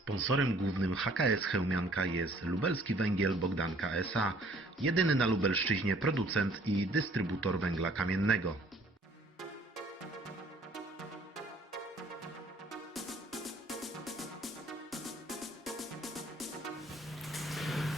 Sponsorem głównym HKS Chełmianka jest lubelski węgiel Bogdanka S.A., jedyny na Lubelszczyźnie producent i dystrybutor węgla kamiennego.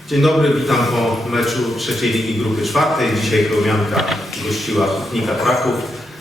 Dzień dobry, witam po meczu trzeciej ligi grupy czwartej. Dzisiaj Chełmianka gościła Hutnika Kraków.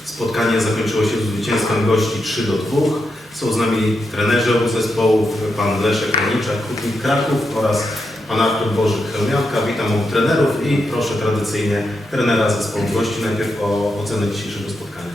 Spotkanie zakończyło się zwycięstwem gości 3 do 2. Są z nami trenerzy obu zespołów, pan Leszek Roniczak, Hutnik Kraków oraz pan Artur Bożyk Chełmianka. Witam obu trenerów i proszę tradycyjnie trenera zespołu gości najpierw o ocenę dzisiejszego spotkania.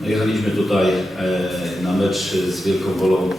No jechaliśmy tutaj e, na mecz z wielką wolą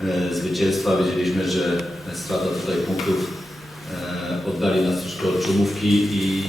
e, zwycięstwa. Wiedzieliśmy, że strata tutaj punktów e, oddali nas troszkę od czołówki i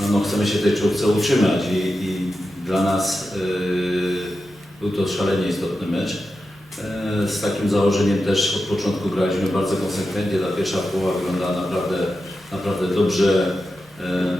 no, no, chcemy się tej czołówce utrzymać i, i dla nas był to szalenie istotny mecz. E, z takim założeniem też od początku graliśmy bardzo konsekwentnie. Ta pierwsza połowa wyglądała naprawdę, naprawdę dobrze. E,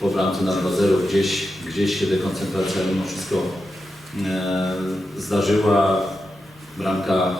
po bramce na 2-0 gdzieś, gdzieś się dekoncentracja mimo wszystko e, zdarzyła. Bramka,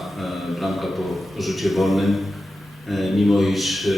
bramka po, rzucie wolnym, mimo iż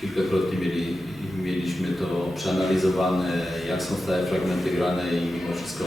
kilkakrotnie mieli, mieliśmy to przeanalizowane, jak są stałe fragmenty grane i mimo wszystko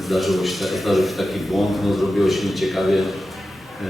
zdarzyło się, zdarzył się taki błąd, no, zrobiło się nieciekawie. E,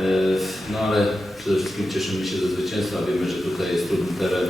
No ale przede wszystkim cieszymy się ze zwycięstwa. Wiemy, że tutaj jest trudny teren,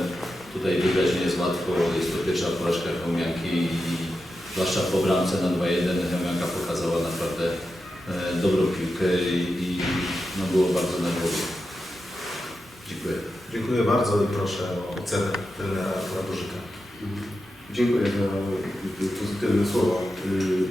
tutaj wygrać nie jest łatwo. Jest to pierwsza porażka Chełmianki i zwłaszcza po bramce na 2-1 Chełmianka pokazała naprawdę e, dobrą piłkę i, i no, było bardzo nerwowo. Dziękuję. Dziękuję bardzo i proszę o ocenę trenera Artura Bożyka. Dziękuję za pozytywne słowa y,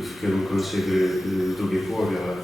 w kierunku naszej gry y, drugiej połowie, ale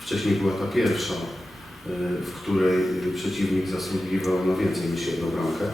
wcześniej była ta pierwsza, y, w której y, przeciwnik zasługiwał na więcej niż jedną bramkę.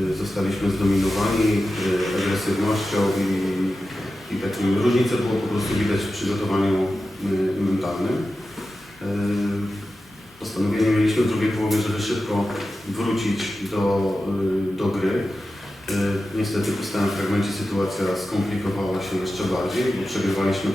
Y, Zostaliśmy zdominowani y, agresywnością i, i takim różnicę było po prostu widać w przygotowaniu y, mentalnym. Y, Postanowienie mieliśmy w drugiej połowie, żeby szybko wrócić do, y, do gry. Y, Niestety w stałym fragmencie sytuacja skomplikowała się jeszcze bardziej, bo przegrywaliśmy 2-0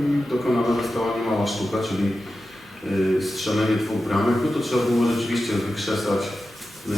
i dokonana została niemała sztuka, czyli y, strzelenie dwóch bramek. No to trzeba było rzeczywiście wykrzesać y,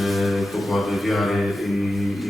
pokłady wiary i,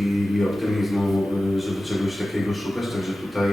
i, i optymizmu, żeby czegoś takiego szukać. Także tutaj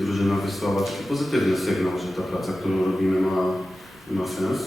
drużyna wysłała taki pozytywny sygnał, że ta praca, którą robimy ma, ma sens.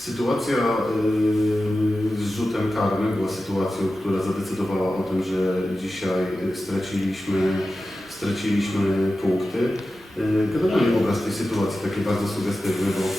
Sytuacja y, z rzutem karnym była sytuacją, która zadecydowała o tym, że dzisiaj straciliśmy, straciliśmy punkty. Y, Generalnie obraz tej sytuacji taki bardzo sugestywny, bo y,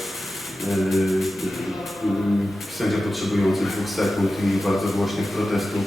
y, sędzia potrzebujący dwóch sekund i bardzo głośnych protestów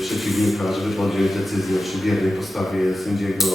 przeciwnika, żeby podjąć decyzję przy biernej postawie sędziego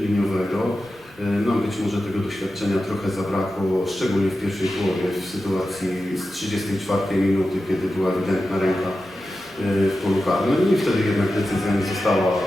liniowego. E, Nam być może tego doświadczenia trochę zabrakło, szczególnie w pierwszej połowie, w sytuacji z 34 minuty, kiedy była ewidentna ręka e, w polu karnym i wtedy jednak decyzja nie została e,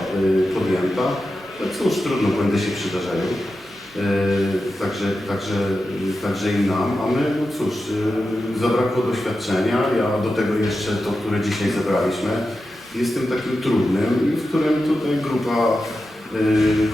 podjęta. No Cóż, trudno, błędy się przydarzają. Także, także, także i nam, a my, no cóż, zabrakło doświadczenia, ja do tego jeszcze to, które dzisiaj zebraliśmy, jest tym takim trudnym w którym tutaj grupa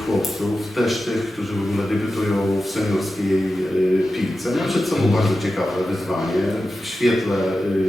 chłopców, też tych, którzy w ogóle debiutują w seniorskiej y, piłce. Ma przed sobą bardzo ciekawe wyzwanie. W świetle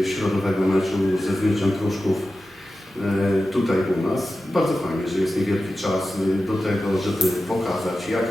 y, środowego meczu ze Zmierzem Kruszków y, tutaj u nas. Bardzo fajnie, że jest niewielki czas y, do tego, żeby pokazać, jak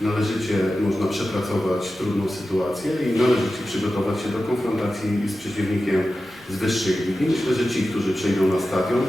należycie można przepracować trudną sytuację i należycie przygotować się do konfrontacji z przeciwnikiem z wyższej ligi. Myślę, że ci, którzy przejdą na stadion,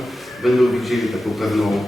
będą widzieli taką pewną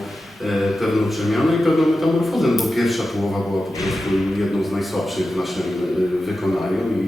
pewną przemianę i pewną metamorfozę, bo pierwsza połowa była po prostu jedną z najsłabszych w naszym e, wykonaniu i,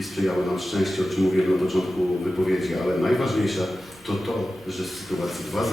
i sprzyjało nam szczęście, o czym mówiłem na początku wypowiedzi, ale najważniejsze to to, że z sytuacji 2-0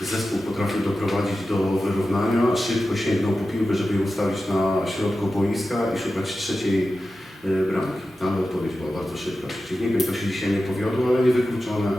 zespół potrafił doprowadzić do wyrównania, szybko sięgnął po piłkę, żeby ją ustawić na środku boiska i szukać trzeciej e, bramki. Tam odpowiedź była bardzo szybka przeciwnika i to się dzisiaj nie powiodło, ale niewykluczone,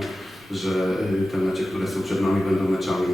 że y, te mecze, które są przed nami, będą meczami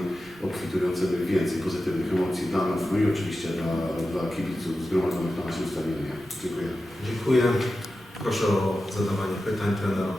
obfitującymi więcej pozytywnych emocji dla nas, no i oczywiście dla, dla kibiców zgromadzonych na naszym stadionie. Dziękuję. Dziękuję. Proszę o zadawanie pytań trenera.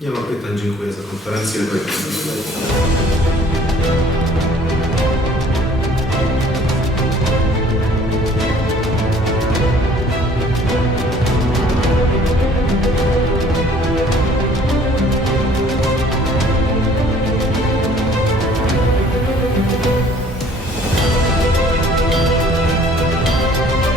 Nie ma pytań, dziękuję za konferencję.